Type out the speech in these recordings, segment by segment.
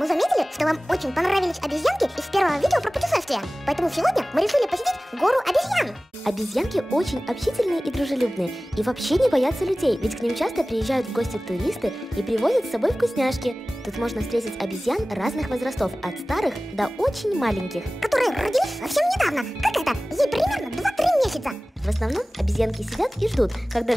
Мы заметили, что вам очень понравились обезьянки из первого видео про путешествия. Поэтому сегодня мы решили посетить гору обезьян. Обезьянки очень общительные и дружелюбные, и вообще не боятся людей, ведь к ним часто приезжают в гости туристы и привозят с собой вкусняшки. Тут можно встретить обезьян разных возрастов, от старых до очень маленьких. Которые родились совсем недавно. Как это? Ей примерно 2-3 месяца. В основном обезьянки сидят и ждут, когда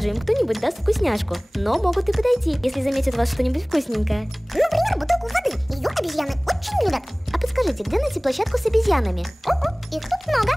же им кто-нибудь даст вкусняшку, но могут и подойти, если заметят вас что-нибудь вкусненькое. Например, бутылку воды. Ее обезьяны очень любят. А подскажите, где найти площадку с обезьянами? Ого, их тут много.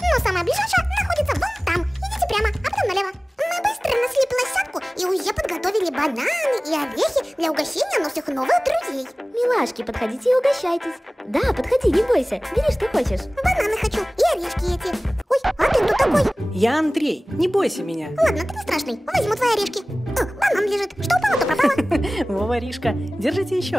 Но самая ближайшая находится вон там. Идите прямо, а потом налево. Мы быстро нашли площадку и уже подготовили бананы и орехи для угощения наших новых друзей. Милашки, подходите и угощайтесь. Да, подходи, не бойся, бери что хочешь. Бананы хочу и орешки эти. Ой, а ты кто такой? Я Андрей, не бойся меня. Ладно, ты не страшный. Возьму твои орешки. О, банан лежит. Что упало, то пропало. Вова, Ришка, держите еще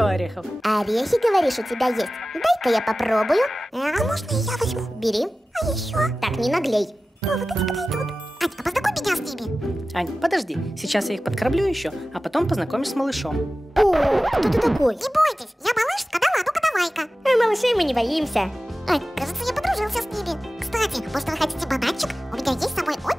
орехов. Орехи, говоришь, у тебя есть. Дай-ка я попробую. А можно и я возьму? Бери. А еще? Так, не наглей. О, вот эти подойдут. Ань, а познакомь меня с ними. Ань, подожди, сейчас я их подкормлю еще, а потом познакомишь с малышом. О, кто ты такой? Не бойтесь, я малыш сказала, а ну-ка давай-ка. А малышей мы не боимся. Ань, кажется, я подружился с ними. Кстати, может вы хотите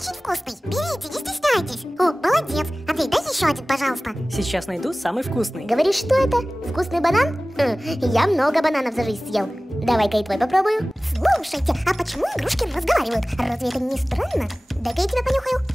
очень вкусный. Берите, не стесняйтесь. О, молодец. Андрей, дай еще один, пожалуйста. Сейчас найду самый вкусный. Говоришь, что это? Вкусный банан? Хм, я много бананов за жизнь съел. Давай-ка и твой попробую. Слушайте, а почему игрушки разговаривают? Разве это не странно? Дай-ка я тебя понюхаю.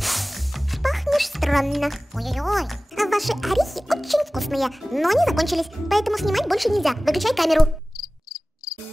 Пахнешь странно. Ой-ой-ой. А ваши орехи очень вкусные, но они закончились, поэтому снимать больше нельзя. Выключай камеру.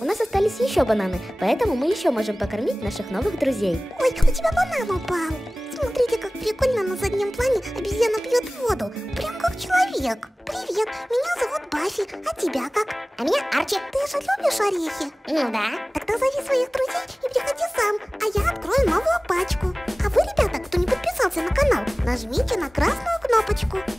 У нас остались еще бананы, поэтому мы еще можем покормить наших новых друзей. Ой, у тебя банан упал. Смотрите, как прикольно на заднем плане обезьяна пьет воду. Прям как человек. Привет, меня зовут Баффи, а тебя как? А меня Арчи. Ты же любишь орехи? Ну да. Тогда зови своих друзей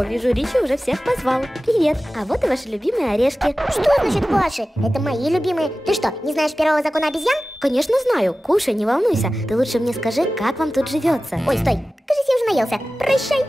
О, вижу, Ричи уже всех позвал. Привет, а вот и ваши любимые орешки. Что значит ваши? Это мои любимые. Ты что, не знаешь первого закона обезьян? Конечно знаю, кушай, не волнуйся. Ты лучше мне скажи, как вам тут живется. Ой, стой, кажется, я уже наелся. Прощай.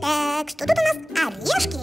Так, что тут у нас? Орешки.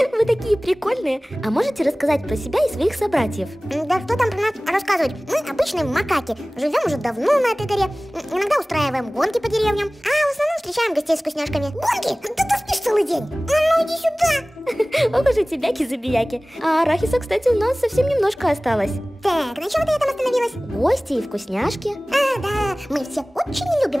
Вы такие прикольные. А можете рассказать про себя и своих собратьев? Да что там про нас рассказывать? Мы обычные макаки. Живем уже давно на этой горе. Иногда устраиваем гонки по деревням. А в основном встречаем гостей вкусняшками. Гонки? Да ты спишь целый день. А ну иди сюда. Ох уж эти бяки-забияки. А арахиса, кстати, у нас совсем немножко осталось. Так, на чего ты там остановилась? Гости и вкусняшки. А, да, мы все очень любим,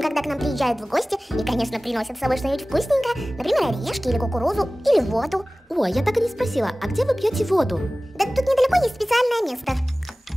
когда к нам приезжают в гости и, конечно, приносят с собой что-нибудь вкусненькое, например, орешки или кукурузу, или воду. О, я так и не спросила, а где вы пьете воду? Да тут недалеко есть специальное место.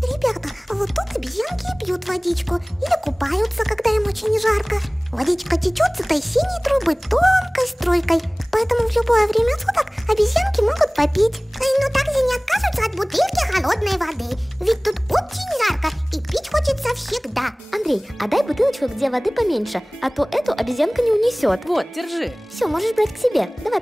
Ребята, вот тут обезьянки пьют водичку или купаются, когда им очень жарко. Водичка течет с этой синей трубы тонкой струйкой, поэтому в любое время суток обезьянки могут попить. Но также не откажутся от бутылки холодной воды, ведь тут очень жарко и пить хочется всегда. Андрей, а дай бутылочку, где воды поменьше, а то эту обезьянка не унесет. Вот, держи. Все, можешь брать к себе. Давай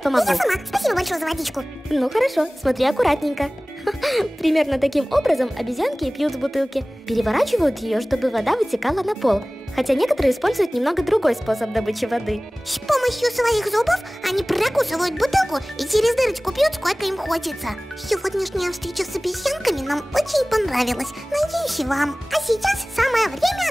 помогу. Я сама, спасибо большое за водичку. Ну хорошо, смотри аккуратненько. Примерно таким образом обезьянки и пьют с бутылки. Переворачивают ее, чтобы вода вытекала на пол. Хотя некоторые используют немного другой способ добычи воды. С помощью своих зубов они прокусывают бутылку и через дырочку пьют, сколько им хочется. Сегодняшняя встреча с обезьянками нам очень понравилась. Надеюсь, и вам. А сейчас самое время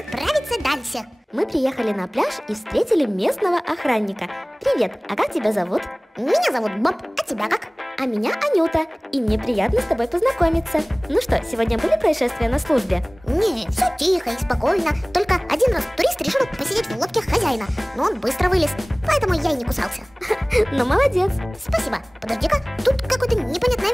отправиться дальше. Мы приехали на пляж и встретили местного охранника. Привет, а как тебя зовут? Меня зовут Боб, а тебя как? А меня Анюта, и мне приятно с тобой познакомиться. Ну что, сегодня были происшествия на службе? Не, все тихо и спокойно. Только один раз турист решил посидеть в лодке хозяина, но он быстро вылез, поэтому я и не кусался. Ну, молодец. Спасибо. Подожди-ка, тут какой-то непонятная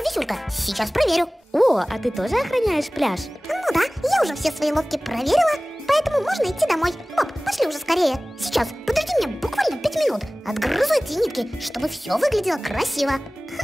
висюлька. Сейчас проверю. О, а ты тоже охраняешь пляж? Ну да, я уже все свои лодки проверила, поэтому можно идти домой. Боб, пошли уже скорее. Сейчас, подожди меня буквально пять минут. Отгрызу эти нитки, чтобы все выглядело красиво.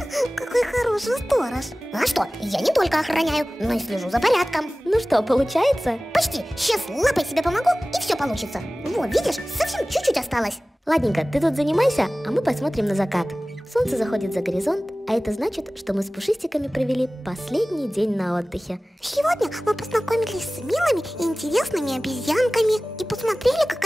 Какой хороший сторож. А что, я не только охраняю, но и слежу за порядком. Ну что, получается? Почти. Сейчас лапой себе помогу, и все получится. Вот, видишь, совсем чуть-чуть осталось. Ладненько, ты тут занимайся, а мы посмотрим на закат. Солнце заходит за горизонт, а это значит, что мы с пушистиками провели последний день на отдыхе. Сегодня мы познакомились с милыми и интересными обезьянками и посмотрели, как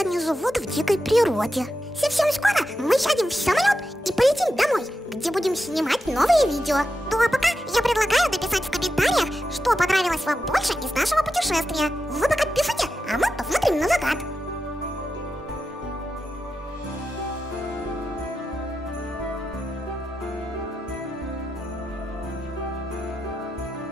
они живут в дикой природе. Совсем скоро мы сядем в самолет и полетим домой, где будем снимать новые видео. Ну а пока я предлагаю написать в комментариях, что понравилось вам больше из нашего путешествия. Вы пока пишите, а мы посмотрим на закат.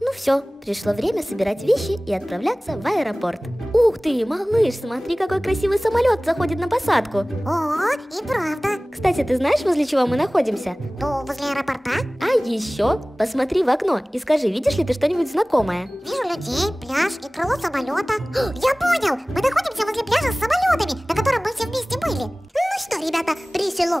Ну все, пришло время собирать вещи и отправляться в аэропорт. Ух ты, малыш, смотри, какой красивый самолет заходит на посадку. О, и правда. Кстати, ты знаешь, возле чего мы находимся? То возле аэропорта А еще, посмотри в окно и скажи, видишь ли ты что-нибудь знакомое? вижу людей, пляж и крыло самолета. Я понял, мы находимся возле пляжа с самолетами, на котором мы все вместе были. Ну что, ребята, пришло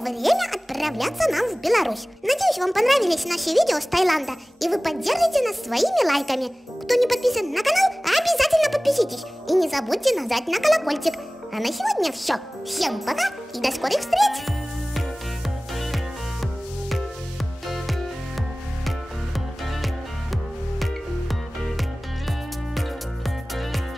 время отправляться нам в Беларусь. Надеюсь, вам понравились наши видео с Таиланда, и вы поддержите нас своими лайками. Кто не подписан на канал, обязательно подпишитесь. И не забудьте нажать на колокольчик. А на сегодня все. Всем пока и до скорых встреч!